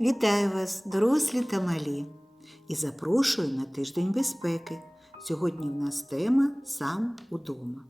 Вітаю вас, дорослі та малі, і запрошую на тиждень безпеки. Сьогодні в нас тема сам удома.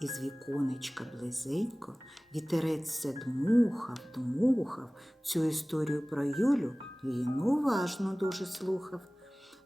Із віконечка близенько вітерець все дмухав, дмухав. Цю історію про Юлю він уважно дуже слухав.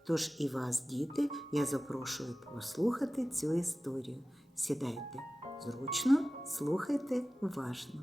Тож і вас, діти, я запрошую послухати цю історію. Сідайте зручно, слухайте уважно.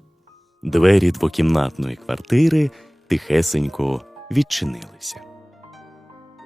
Двері двокімнатної квартири тихесенько відчинилися.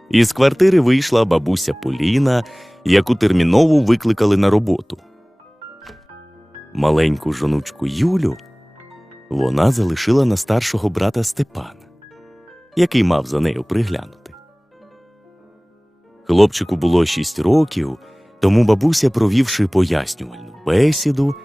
Із квартири вийшла бабуся Поліна, яку терміново викликали на роботу. Маленьку жонучку Юлю вона залишила на старшого брата Степана, який мав за нею приглянути. Хлопчику було шість років, тому бабуся, провівши пояснювальну бесіду,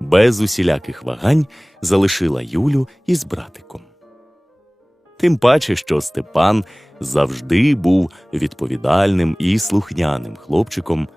без усіляких вагань залишила Юлю із братиком. Тим паче, що Степан завжди був відповідальним і слухняним хлопчиком,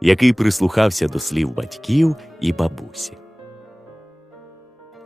який прислухався до слів батьків і бабусі.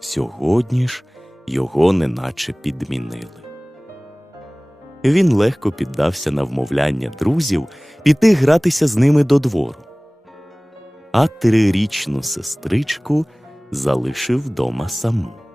Сьогодні ж його неначе підмінили. Він легко піддався на вмовляння друзів піти гратися з ними до двору. А трирічну сестричку залишив вдома саму.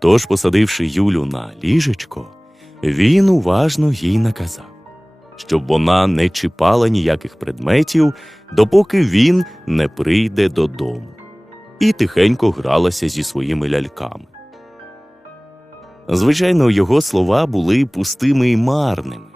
Тож, посадивши Юлю на ліжечко, він уважно їй наказав, щоб вона не чіпала ніяких предметів, допоки він не прийде додому, і тихенько гралася зі своїми ляльками. Звичайно, його слова були пустими і марними,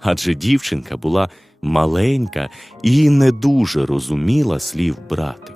адже дівчинка була маленька і не дуже розуміла слів братика.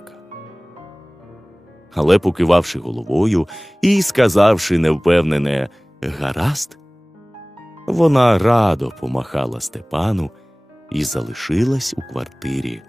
Але, покивавши головою і сказавши невпевнене гаразд, вона радо помахала Степану і залишилась у квартирі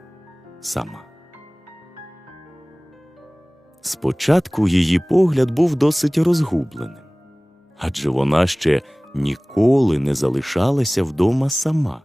сама. Спочатку її погляд був досить розгубленим, адже вона ще ніколи не залишалася вдома сама.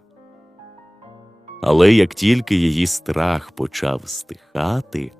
Але як тільки її страх почав стихати,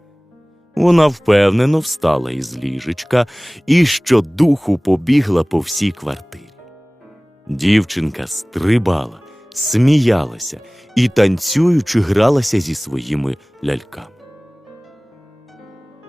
вона впевнено встала із ліжечка і щодуху побігла по всій квартирі. Дівчинка стрибала, сміялася і танцюючи гралася зі своїми ляльками.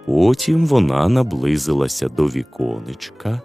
Потім вона наблизилася до віконечка,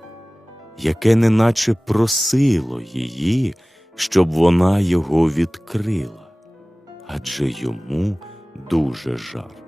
яке неначе просило її, щоб вона його відкрила, адже йому дуже жарко.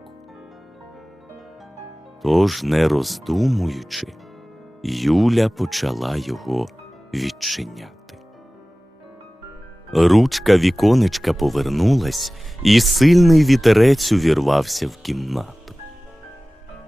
Тож, не роздумуючи, Юля почала його відчиняти. Ручка віконечка повернулась, і сильний вітерець увірвався в кімнату.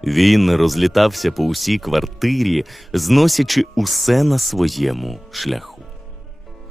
Він розлітався по усій квартирі, зносячи усе на своєму шляху.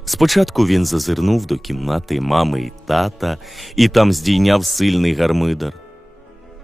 Спочатку він зазирнув до кімнати мами і тата і там здійняв сильний гармидар.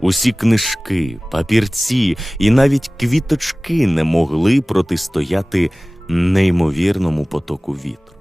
Усі книжки, папірці і навіть квіточки не могли протистояти неймовірному потоку вітру.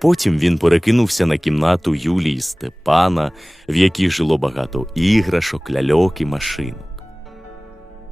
Потім він перекинувся на кімнату Юлії Степана, в якій жило багато іграшок, ляльок і машинок.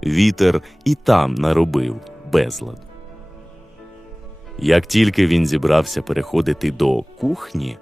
Вітер і там наробив безладу. Як тільки він зібрався переходити до кухні,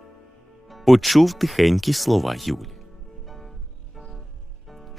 почув тихенькі слова Юлі.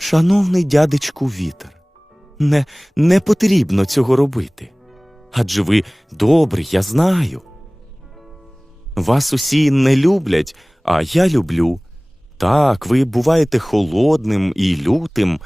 Шановний дядечку вітер, не, не потрібно цього робити. Адже ви добрий, я знаю. Вас усі не люблять, а я люблю. Так, ви буваєте холодним і лютим,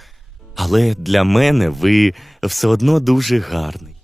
але для мене ви все одно дуже гарний.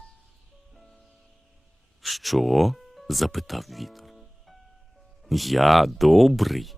Що? запитав вітер. Я добрий.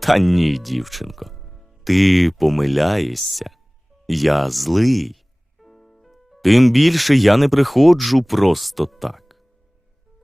Та ні, дівчинко. Ти помиляєшся, я злий. Тим більше я не приходжу просто так.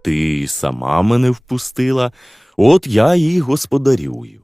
Ти сама мене впустила, от я і господарюю.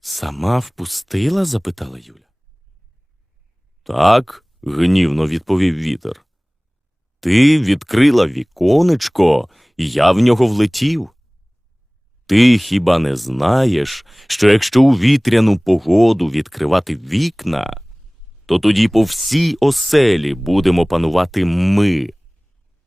Сама впустила? запитала Юля. Так, гнівно відповів вітер. Ти відкрила віконечко, і я в нього влетів. Ти хіба не знаєш, що якщо у вітряну погоду відкривати вікна, то тоді по всій оселі будемо панувати ми,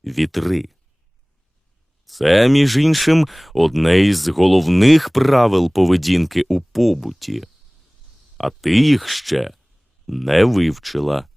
вітри. Це, між іншим, одне із головних правил поведінки у побуті, а ти їх ще не вивчила.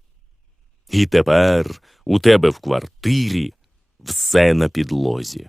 І тепер у тебе в квартирі все на підлозі,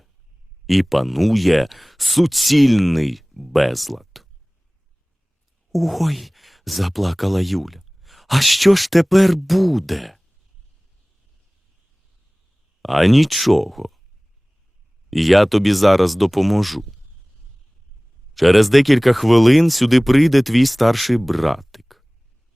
і панує суцільний безлад. Ой, заплакала Юля. А що ж тепер буде? А нічого. Я тобі зараз допоможу. Через декілька хвилин сюди прийде твій старший братик,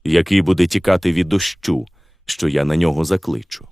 який буде тікати від дощу, що я на нього закличу.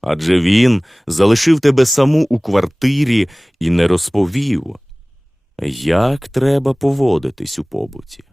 Адже він залишив тебе саму у квартирі і не розповів, як треба поводитись у побуті.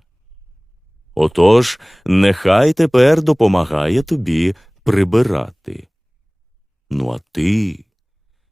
Отож, нехай тепер допомагає тобі прибирати. Ну, а ти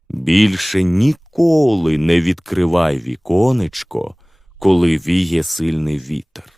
більше ніколи не відкривай віконечко, коли віє сильний вітер,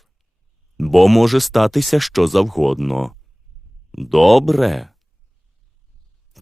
бо може статися що завгодно. Добре.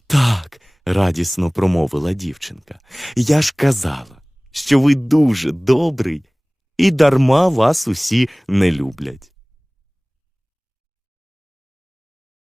Так, радісно промовила дівчинка. Я ж казала, що ви дуже добрий, і дарма вас усі не люблять.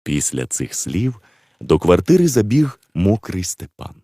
Після цих слів до квартири забіг мокрий Степан.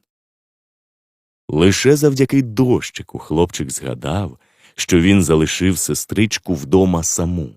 Лише завдяки дощику хлопчик згадав, що він залишив сестричку вдома саму.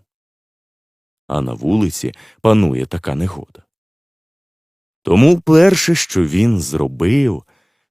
А на вулиці панує така негода. Тому перше, що він зробив,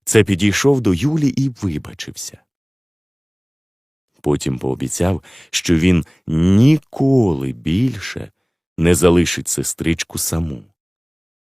це підійшов до Юлі і вибачився. Потім пообіцяв, що він ніколи більше не залишить сестричку саму,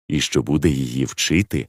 і що буде її вчити,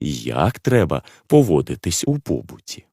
як треба поводитись у побуті.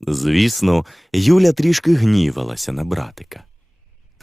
Звісно, Юля трішки гнівалася на братика,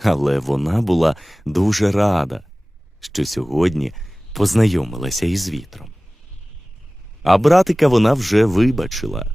але вона була дуже рада, що сьогодні познайомилася із вітром. А братика вона вже вибачила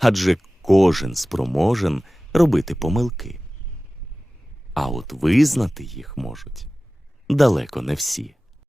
адже кожен спроможен робити помилки. А от визнати їх можуть далеко не всі.